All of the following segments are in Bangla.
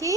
কি?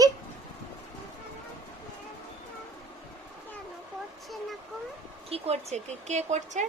কি? করছে? কে করছে?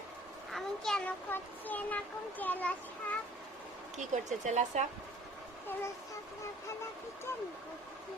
আমি কেন করছি এরকম জেলা সাপ কি করছে চেলা সাপ জেলা সাপ লাফালাফি কেন করছি?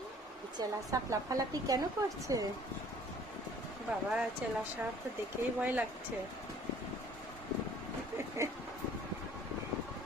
চেলা সাপ লাফালাফি কেন করছে? বাবা চেলা সাপ তো দেখেই ভয় লাগছে।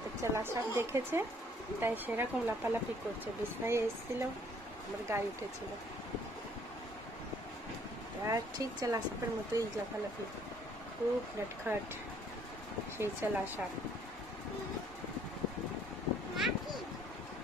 তো চেলা সাপ দেখেছে তাই সেরকম লাফালাফি করছে। বিছনায় এসেছিল। আমার গাড়ি উঠেছিল। আর ঠিক চেলা সাপের মতোই লাফালাফি খুব নটখট সেই চেলা সাপ নাকি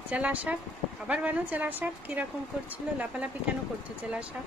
চেলা সাপ আবার বানো চেলা সাপ কীরকম করছিল? লাফালাফি কেন করছে চেলা সাপ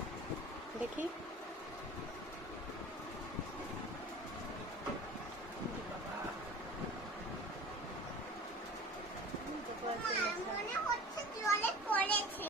দেখি।